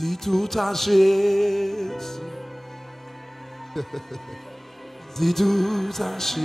Dis tout à Jésus. Dis tout à Jésus.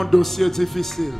Un dossier difficile.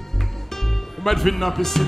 Ou dans la piscine.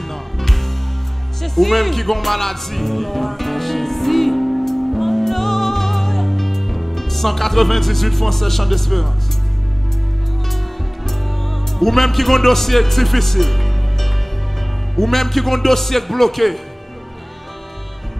Ou même qui a une maladie. Jésus. Oh Lord. 198 Français chant d'espérance. Ou même qui a un dossier difficile. Ou même qui a un dossier bloqué.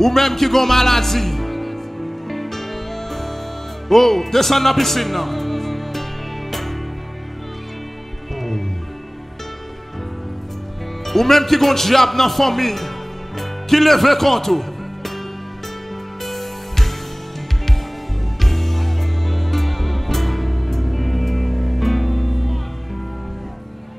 Ou même qui a une maladie. Oh, descends dans la piscine. Ou même qui un diable dans la famille. Qui lève contre vous.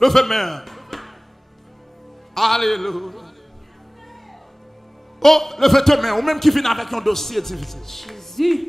Levez main. Alléluia. Oh, levez tes mains. Ou même qui vient avec un dossier difficile. Jésus.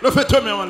Levez tes mains.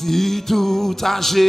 Dis tout à Jésus.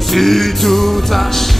Dis tout à Jésus.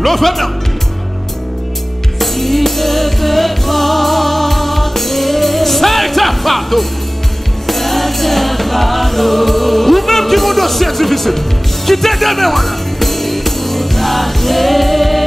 Levez main. Si je peux porter C'est un fardeau. certains fardeaux. Ou même qui vont dossier difficile. Qui t'aide main. voilà. Celui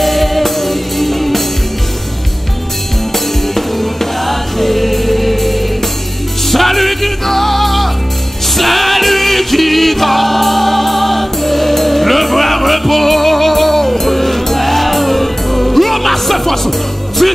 force.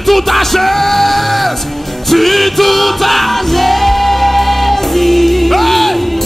Tout à Jésus. Dis tout à Jésus. Hey!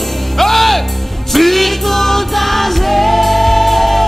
Tout à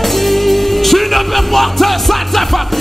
Jésus. tu ne peux porter ça, t'es pas. Je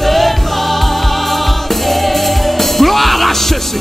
peux porter Gloire à Jésus.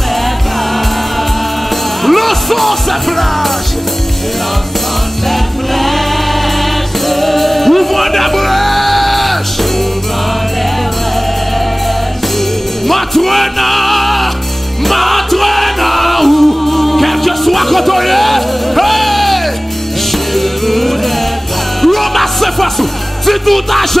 Forces. C'est tout à Jésus.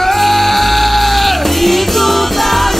Dis tout à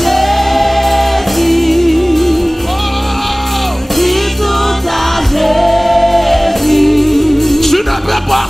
Jésus. Oh! Dis tout à Jésus. Tu ne peux pas.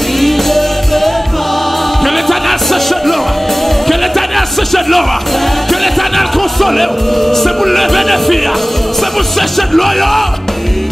Si je peux pas. Que l'éternel sèche de l'eau. Que l'éternel sèche de l'eau. Que l'éternel console. C'est pour lever les filles. C'est pour sécher de l'eau. yo.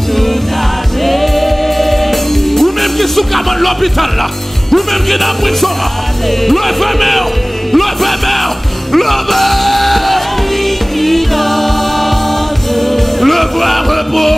Tout à Jésus. Ou même qui sont comme l'hôpital là. Ou même qui dans la prison là. Levez Le vrai repos.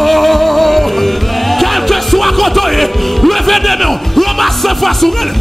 Quel que soit est. Levez des mains. Ramassez face au elle.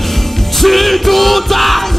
Si tout a.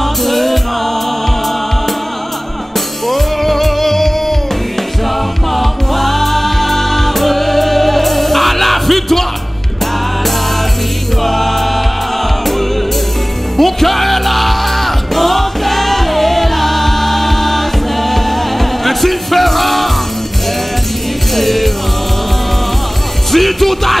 Si tout a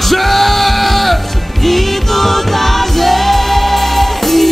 Dis tout à Jésus,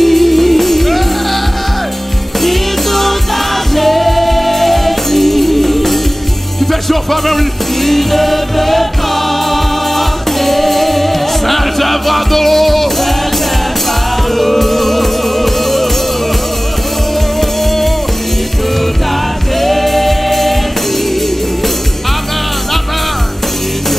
dis tout à Jésus, Qui fait chaud, famille? tu ne peux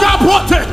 Capoter.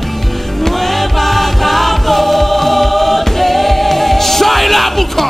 Shaila Bouka.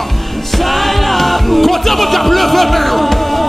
Chana pour Côté mon cap levé, mais.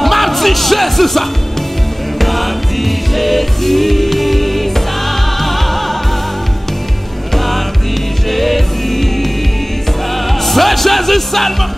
Ma petite Jésus, ça. ma petite Jésus, ça.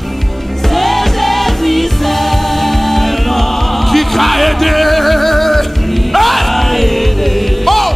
aidé. Hey! Oh!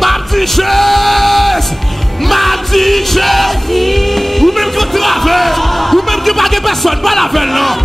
M'a dit Jésus! M'a dit Jésus! Ou même quand tu l'avais, ou même que pas personne, pas la veille, non?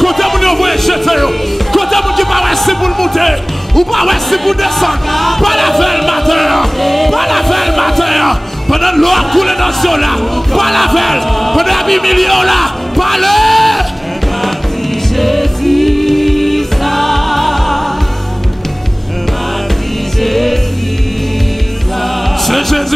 Quand tu as mon jeter, quand tu as mon qui pas rester pour le monter, ou pas rester pour descendre, pas la veille matin, pas la veille matin, pendant l'eau a coulé dans ce là, pas la veille, pendant la millions là, pas l'heure.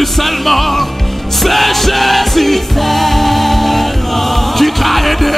Jésus seulement, c'est Jésus seulement qui t'a aidé.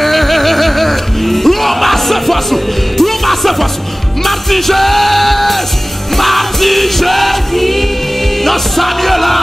Ramasse force, ramasse force. Mardi Jésus, mardi Jésus. Dans Samuel là,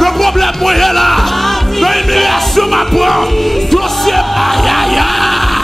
le problème moi est là. Dans l'immigration m'apprend, dossier aïe aïe aïe.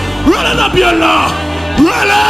Rele nan byon la Rele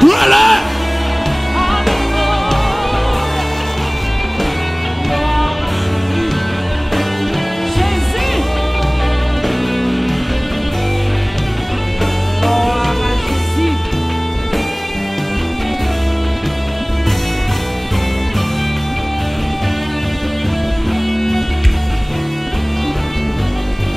Rele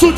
Tout.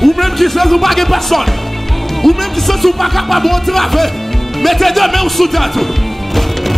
Ou même qui sait ou pas de personne. Ou même qui sait ou pas capable de travailler. Mettez deux mains sous.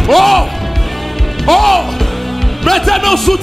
Oh! Oh! Mettez des mains sous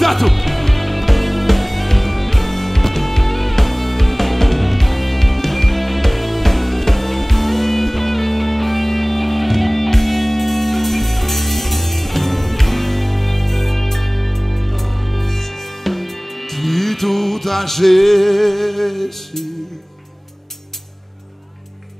tout. à Jésus.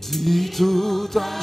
Dis tout à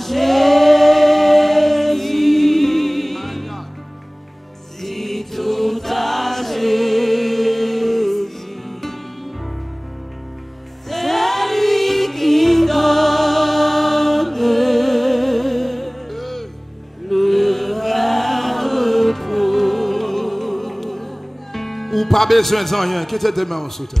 pas besoin de rien. Qui te demande sous tête?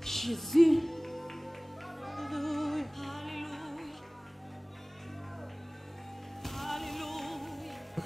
Jésus.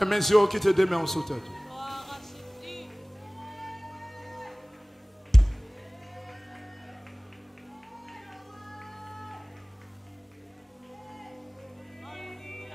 Mes yeux qui te demande sous tête.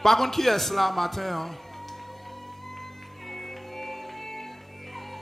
Par contre, qui est-ce là matin? Hein?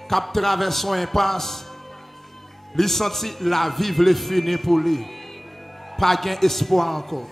Cap traverse son impasse. Il senti la vie le pour lui. Pas gain espoir encore.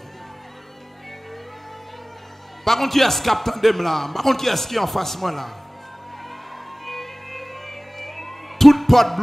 Par contre, qui est-ce qui attend là? Par contre, qui est-ce qui est en face de moi là? Toute porte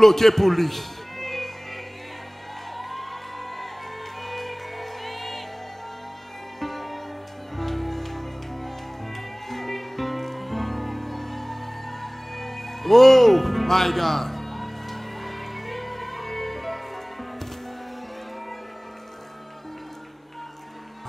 my God.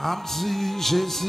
I'm dit Jésus.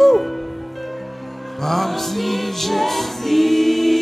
Ouh. I'm dit Jésus.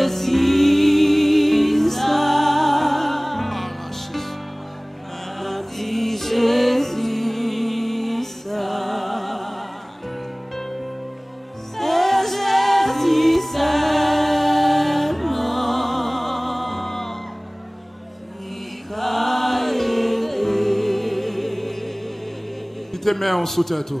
Te met en sous tête tout.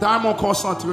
Dans mon concentré.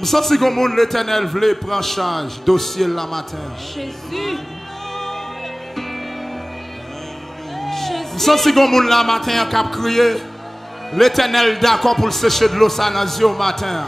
Je sens que monde l'éternel voulait prendre charge dossier la matin. Jésus, Je sens que monde la matin a crié. L'éternel d'accord pour le sécher de l'eau au matin.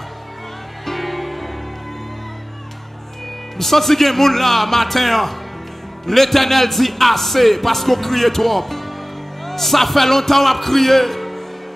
Je sens que monde là matin. L'éternel dit assez parce qu'on crie trop. Ça fait longtemps qu'on a crié.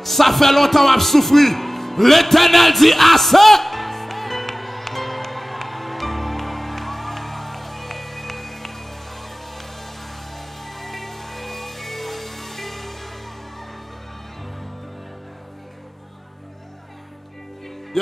Ça fait longtemps qu'on a souffert. L'éternel dit assez.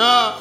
Yeah.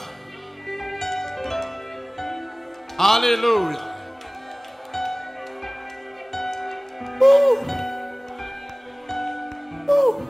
Hallelujah. Woo. Woo.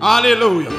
Alléluia.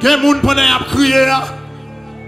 Quel monde pendant a crié,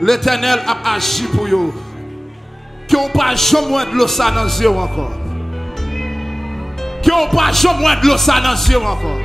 l'éternel a agi pour vous. Que vous pas jamais de l'eau dans encore. Que vous pas jamais de l'eau ça dans les encore.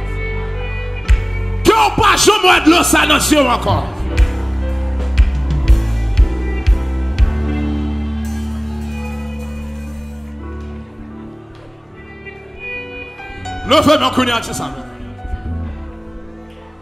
Que vous pas jamais de l'eau ça dans les encore. Levez mon cognac, c'est ça.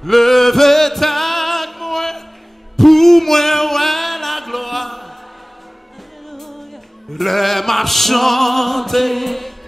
Levez tête moi, pour moi, ouais, la gloire. Le m'a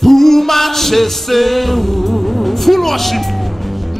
pour marcher, c'est où? Full worship.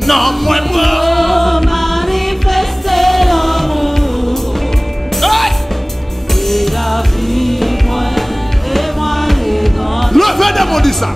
Non, moi, moi. oh, manifester l'amour Hey! et la grands. Levez des mots, dit ça.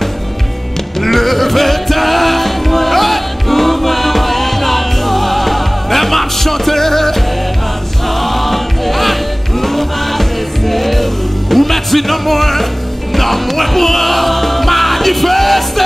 Levez tête. Hey! La chanter, pour Jésus non moins, non moins pour manifester.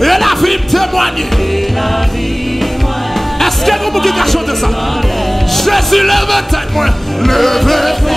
Et la vie témoigne. Est-ce quelqu'un qui a chanté ça? Jésus lève moi, lève.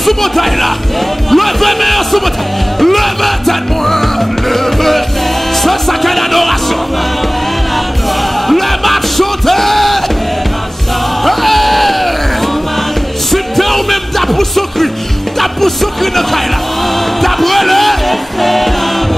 Sous montagne là. Levez meilleur sous montagne. Levez tête moi. Levez. C'est ça qu'est l'adoration. Les matchs chantés. Hey! Si t'es ou même t'as pour souffrir, t'as pour souffrir dans le là. T'as brûlé.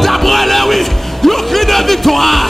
T'as brûlé, oui. Yo cri de victoire.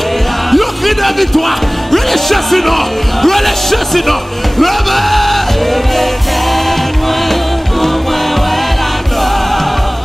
Yo cri de victoire. Relâchez sinon. Relâchez sinon. Levez.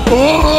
Oh.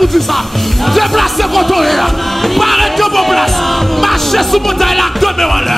pou di sa. Deplase koto e. Pare ke pou plas. Mache sou moutay la kome wane.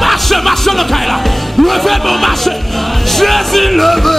Mache, mache lokay la. Leve mou mache. Jezi leve.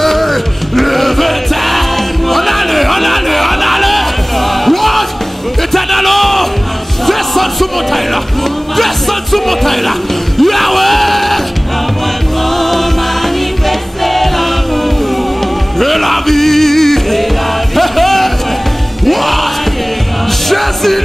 Leve te. On ale, on ale, on ale. Wot. Eten alo. Oh. Desan sou moutay la. Desan sou moutay la. Yawe.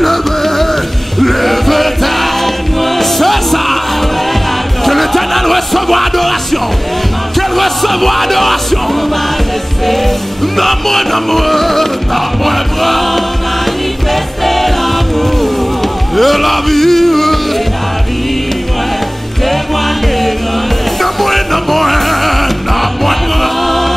Jésus levé, levé tête. C'est ça. Que l'éternel recevra adoration. Qu'elle recevra adoration. Non, moi, non, moi, non, moi, moi. Et la vie.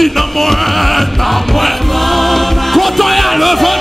Je suis non moi, non moi. Quand on est à lever,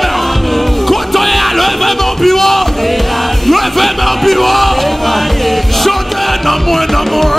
quand on est à lever mon bureau, lever mon bureau. Chantez non moi, non moi,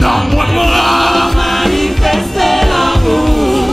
non moi, moi.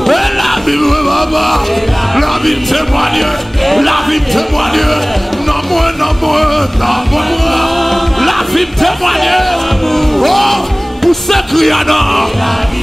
Et la vie me papa, la vie me témoigne, la vie me témoigne. Non moi, non moi, non moi, moi. La vie me témoigne. Oh,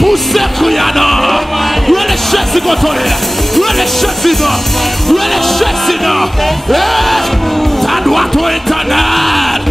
pour ce criador. Où est les chaises contrôlées? Où est les? Où est les chaises ta droite au éternel,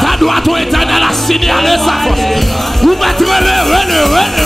ta droite éternel a signalé sa force. Vous mettrez le, le, le,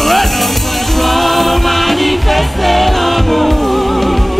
le.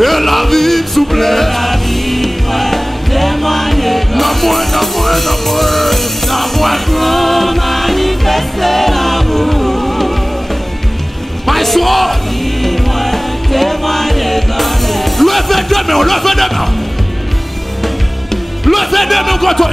Et la vie moi, non moi, non moi. My soul. Levez deux mains, levez deux mains. Levez deux mains contre.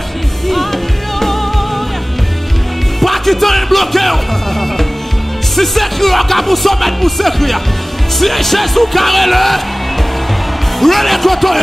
Pas quitter un bloqué. Si c'est cru, on va pour sommet pour se crier. Si ou carré là, relais contre.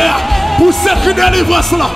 Pour se crier de délivrance là.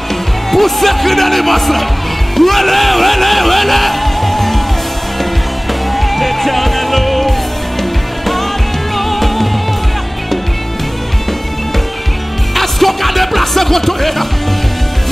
Pour se crier de délivrance là. Relais, relais, Asko ka deplase koto e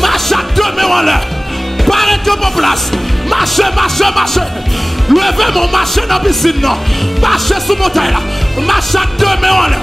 Mache deme wale Pare ke mou plas Mache, mache, mache Leve mou mache nan bisin nan Mache sou motay la Mache deme wale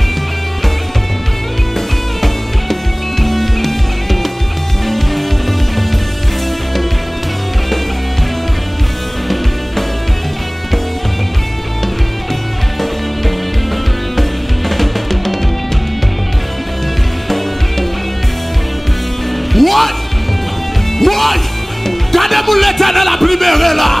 Gardez-moi l'éternel à libérer là.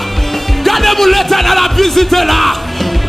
Gardez-moi l'éternel à visiter là.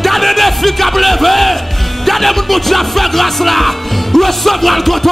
Gardez des filles qui ont levé. Gardez-moi mon Dieu à faire grâce là. Recevoir le côté.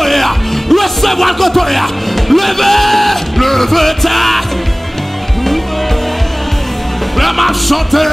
Recevoir le côté. Levez. Levez. Le m'a chanté.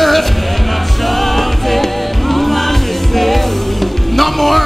Non moi.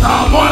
Non moi.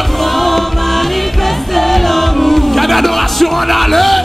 Quelle adoration en aller.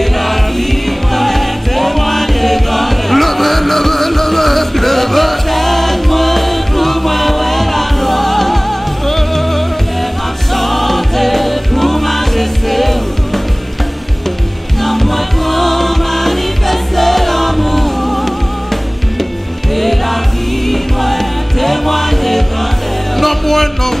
Non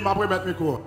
Fini, ma mettre deux mains.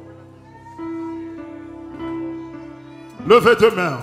Levez deux mains.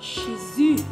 Jésus,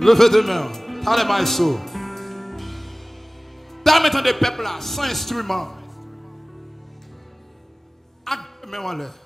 Levez deux mains. Allez, maïso. Dans maintenant des peuples là, sans instrument. Mains en l'air.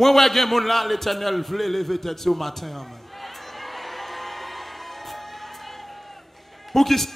Moi, ouais, gen moun là, l'éternel voulait lever tête au matin. amen. Pour qui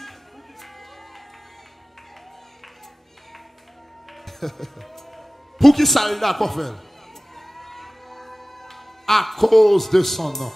Pour qui ça d'accord faire À cause de son nom.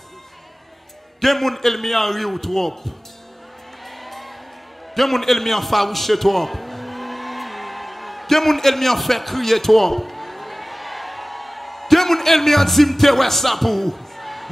Gen moun elmi en ri ou trop. Gen moun en farouche trop. En fait crier trop. moun elmi an zim te wè sa pou.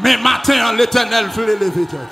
Men maten an l'Eternel vle leve te.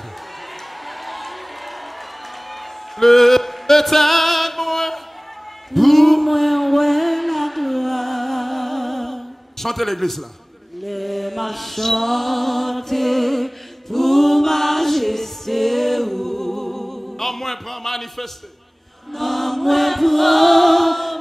L'Eternel mwen. Pou mwen wè la gloa. Chante l'Eglise la. Le ma chante pou majeste ou. Nan mwen pran manifeste. Nan mwen pran.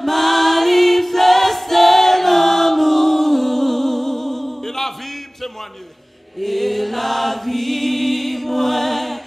Et la vie moi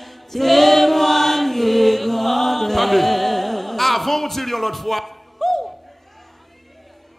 grandeur. Avant on dit l'autre fois.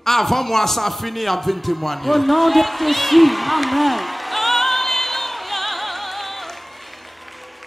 Avant moi ça fini à venir témoigner. Au nom de Jésus, Amen.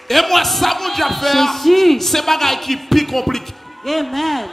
Et moi ça mon Dieu faire. Jésus. C'est bagaille qui plus compliqué. Amen.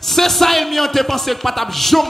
C'est ça et mis en te pensé que pas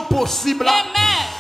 possible. là. Amen.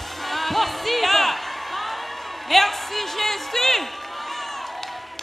Merci Jésus.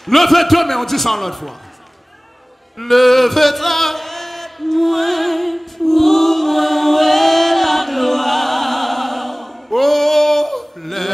Levez deux mais on dit ça l'autre fois. Levez toi. Moi, pour moi, la gloire. Oh, le.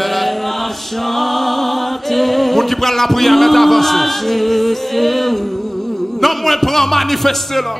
m'a chanté Pour qui prend la prière, majesté ou Non, moi prends manifester là.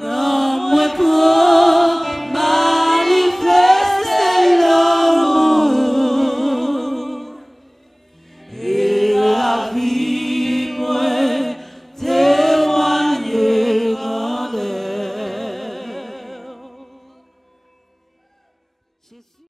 non moi pour